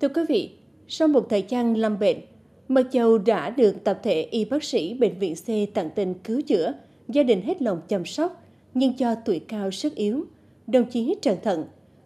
Thưa quý vị, sau một thời gian lâm bệnh, mặc Châu đã được tập thể y bác sĩ Bệnh viện C tận tình cứu chữa, gia đình hết lòng chăm sóc, nhưng cho tuổi cao sức yếu. Đồng chí Trần Thận,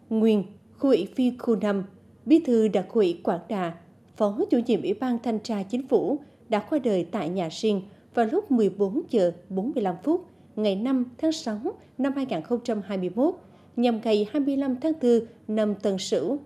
nguyên khu ủy viên khu 5, bí thư đặc ủy Quảng Đà, phó chủ nhiệm Ủy ban Thanh tra Chính phủ đã qua đời tại nhà riêng vào lúc 14 giờ 45 phút ngày 5 tháng 6 năm 2021 nhằm ngày 25 tháng 4 năm Tân Sửu,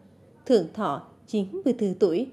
thượng thọ 94 tuổi.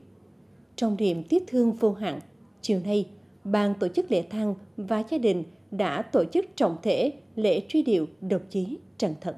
Trong niềm tiếc thương vô hạn, chiều nay, ban tổ chức lễ tang và gia đình đã tổ chức trọng thể lễ truy điệu đồng chí Trần Thận.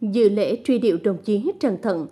Dự lễ truy điệu đồng chí Trần Thận,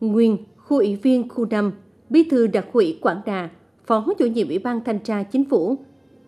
nguyên khu ủy viên khu 5, bí thư đặc ủy Quảng Đà, phó chủ nhiệm Ủy ban Thanh tra Chính phủ,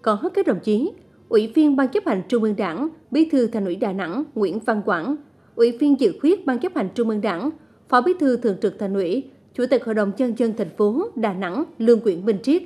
có các đồng chí Ủy viên Ban chấp hành Trung ương Đảng, Bí thư Thành ủy Đà Nẵng Nguyễn Văn Quảng, Ủy viên dự khuyết Ban chấp hành Trung ương Đảng, Phó Bí thư Thường trực Thành ủy, Chủ tịch Hội đồng nhân dân thành phố Đà Nẵng Lương Quyện Minh Triết,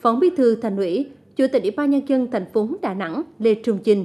Phó Bí thư Thành ủy, Chủ tịch Ủy ban nhân dân thành phố Đà Nẵng Lê Trung Chinh,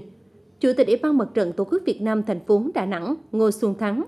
Chủ tịch Ủy ban Mặt trận Tổ quốc Việt Nam thành phố Đà Nẵng Ngô Xuân Thắng.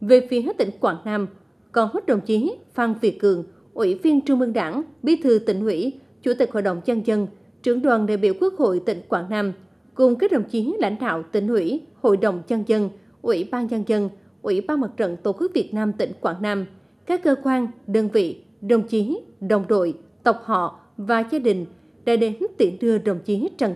Về phía tỉnh Quảng Nam, còn hết đồng chí Phan Việt Cường, Ủy viên Trung ương Đảng, Bí thư tỉnh ủy, Chủ tịch Hội đồng nhân dân, trưởng đoàn đại biểu Quốc hội tỉnh Quảng Nam, cùng các đồng chí lãnh đạo tỉnh ủy, Hội đồng nhân dân, Ủy ban nhân dân, Ủy ban Mặt trận Tổ quốc Việt Nam tỉnh Quảng Nam, các cơ quan, đơn vị, đồng chí, đồng đội, tộc họ và gia đình đã đến tiễn đưa đồng chí Trần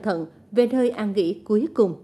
Thận về nơi an nghỉ cuối cùng.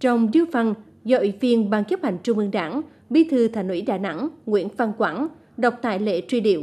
Trong điếu văn do Ủy viên Ban chấp hành Trung ương Đảng, Bí thư Thành ủy Đà Nẵng Nguyễn Văn Quảng đọc tại lễ truy điệu,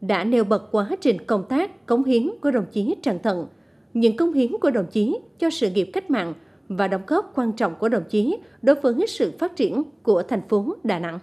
đã nêu bật quá trình công tác, cống hiến của đồng chí Trần Thận, những công hiến của đồng chí cho sự nghiệp cách mạng và đóng góp quan trọng của đồng chí đối với sự phát triển của thành phố Đà Nẵng.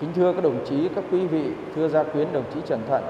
Kính thưa các đồng chí, các quý vị, thưa gia quyến đồng chí Trần Thận.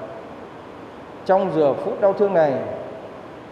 Trong giờ phút đau thương này,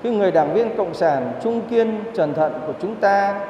khi người đảng viên Cộng sản trung kiên Trần Thận của chúng ta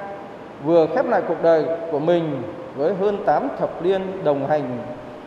vừa khép lại cuộc đời của mình với hơn 8 thập niên đồng hành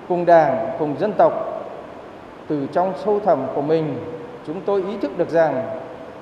cùng đảng, cùng dân tộc. Từ trong sâu thẳm của mình, chúng tôi ý thức được rằng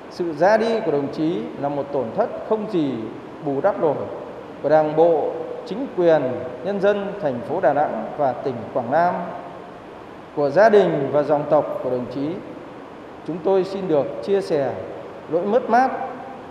sự ra đi của đồng chí là một tổn thất không gì bù đắp nổi của đảng bộ, chính quyền, nhân dân thành phố Đà Nẵng và tỉnh Quảng Nam, của gia đình và dòng tộc của đồng chí. Chúng tôi xin được chia sẻ nỗi mất mát,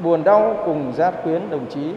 buồn đau cùng gia quyến đồng chí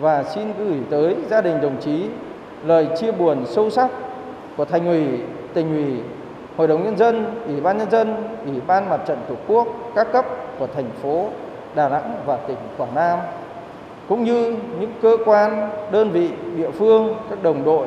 và xin gửi tới gia đình đồng chí lời chia buồn sâu sắc của thành ủy, tỉnh ủy, hội đồng nhân dân, ủy ban nhân dân, ủy ban mặt trận tổ quốc các cấp của thành phố Đà Nẵng và tỉnh Quảng Nam cũng như những cơ quan, đơn vị, địa phương, các đồng đội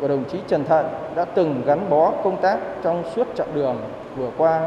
của đồng chí Trần Thận đã từng gắn bó công tác trong suốt chặng đường vừa qua.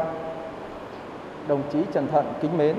Đồng chí Trần Thận kính mến,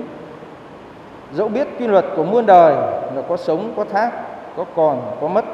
dẫu biết quy luật của muôn đời là có sống, có thác, có còn, có mất,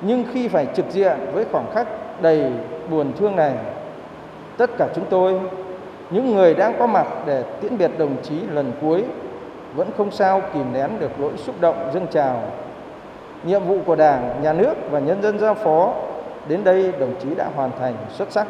nhưng khi phải trực diện với khoảng khắc đầy buồn thương này, tất cả chúng tôi, những người đang có mặt để tiễn biệt đồng chí lần cuối vẫn không sao kìm nén được nỗi xúc động dâng trào. Nhiệm vụ của Đảng, Nhà nước và nhân dân giao phó đến đây đồng chí đã hoàn thành xuất sắc.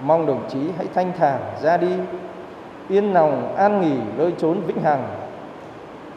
Mong đồng chí hãy thanh thản ra đi, yên lòng an nghỉ nơi chốn vĩnh hằng.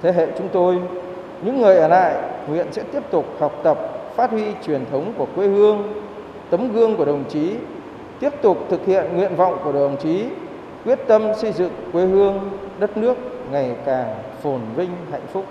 Thế hệ chúng tôi, những người ở lại, nguyện sẽ tiếp tục học tập, phát huy truyền thống của quê hương, tấm gương của đồng chí, tiếp tục thực hiện nguyện vọng của đồng chí, quyết tâm xây dựng quê hương, đất nước ngày càng phồn vinh hạnh phúc.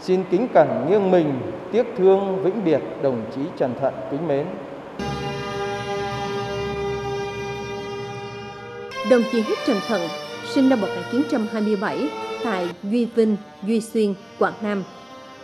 Xin kính cẩn nghiêng mình, tiếc thương vĩnh biệt đồng chí Trần Thận kính mến. Đồng chí Trần Thận sinh năm 1927 tại Duy Vinh, Duy Xuyên, Quảng Nam.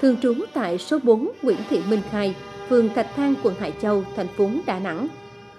Thường trú tại số 4 Nguyễn Thị Minh Khai, phường Thạch Thang, quận Hải Châu, thành phố Đà Nẵng.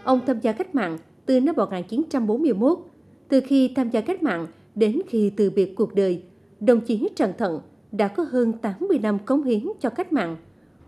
Ông tham gia cách mạng từ năm 1941. Từ khi tham gia cách mạng, Đến khi từ biệt cuộc đời, đồng chí Trần Thận đã có hơn 80 năm cống hiến cho cách mạng.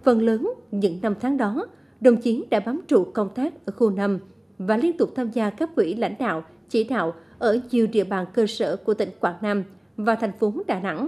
Phần lớn những năm tháng đó, đồng chí đã bám trụ công tác ở khu 5 và liên tục tham gia các quỹ lãnh đạo, chỉ đạo ở nhiều địa bàn cơ sở của tỉnh Quảng Nam và thành phố Đà Nẵng.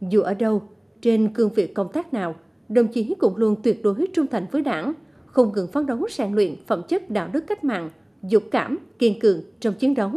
Dù ở đâu, trên cương vị công tác nào, đồng chí cũng luôn tuyệt đối trung thành với đảng, không ngừng phấn đấu rèn luyện phẩm chất đạo đức cách mạng, dũng cảm, kiên cường trong chiến đấu,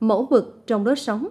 mẫu mực trong lối sống.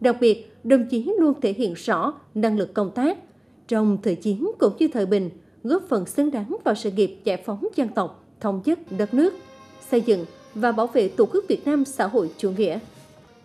Đặc biệt, đồng chí luôn thể hiện rõ năng lực công tác, Trong thời chiến cũng như thời bình, góp phần xứng đáng vào sự nghiệp giải phóng dân tộc, thống nhất đất nước, xây dựng và bảo vệ Tổ quốc Việt Nam xã hội chủ nghĩa.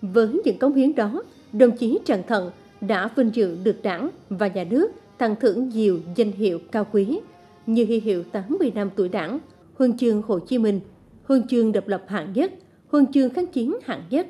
Với những cống hiến đó, đồng chí Trần Thận đã vinh dự được Đảng và Nhà nước tặng thưởng nhiều danh hiệu cao quý như huy hiệu 80 năm tuổi Đảng, huân chương Hồ Chí Minh, huân chương độc lập hạng nhất, huân chương kháng chiến hạng nhất,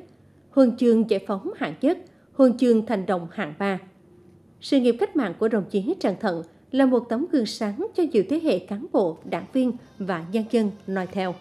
huân chương giải phóng hạng nhất, huân chương thành đồng hạng ba. Sự nghiệp cách mạng của đồng chí Trần Thận là một tấm gương sáng cho nhiều thế hệ cán bộ, đảng viên và nhân dân noi theo.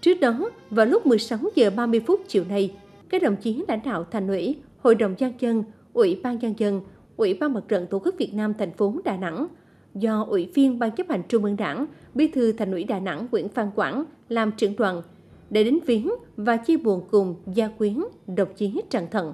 Trước đó, vào lúc 16 giờ 30 phút chiều nay, các đồng chí lãnh đạo thành ủy, Hội đồng nhân dân, Ủy ban nhân dân, Ủy ban Mặt trận Tổ quốc Việt Nam thành phố Đà Nẵng do Ủy viên Ban chấp hành Trung ương Đảng, Bí thư Thành ủy Đà Nẵng Nguyễn Phan Quảng làm trưởng đoàn để đến viếng và chia buồn cùng gia quyến đồng chí Trần Thận.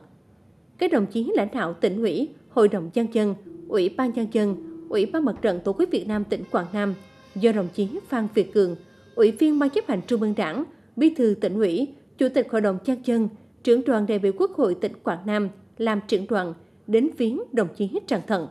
Các đồng chí lãnh đạo tỉnh ủy, Hội đồng nhân dân, Ủy ban nhân dân, Ủy ban Mặt trận Tổ quốc Việt Nam tỉnh Quảng Nam do đồng chí Phan Việt Cường, Ủy viên Ban chấp hành Trung ương Đảng, Bí thư tỉnh ủy, Chủ tịch Hội đồng nhân dân, trưởng đoàn đại biểu Quốc hội tỉnh Quảng Nam làm trưởng đoàn đến viếng đồng chí Trần Thận.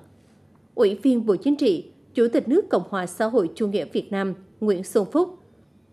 Ủy viên Bộ Chính trị, Chủ tịch nước Cộng hòa xã hội chủ nghĩa Việt Nam Nguyễn Xuân Phúc,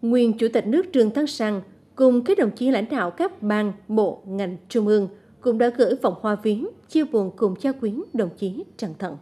nguyên Chủ tịch nước Trương Tấn Sang cùng các đồng chí lãnh đạo các ban, bộ, ngành trung ương cũng đã gửi vòng hoa viếng chia buồn cùng cha quyến đồng chí Trần Thận.